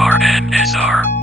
MRNSR.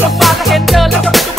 Look at the father and the look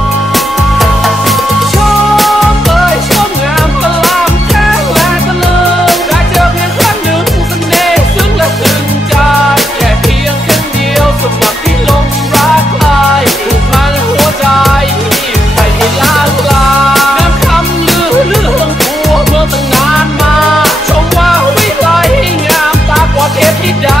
ยา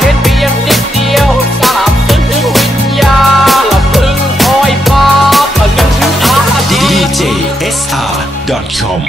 เห็นเพียงนิดเดียวสาบซึ้งถึงวิญญาละพึงคอยฟ้าละนึกถึงอาดี djsr.com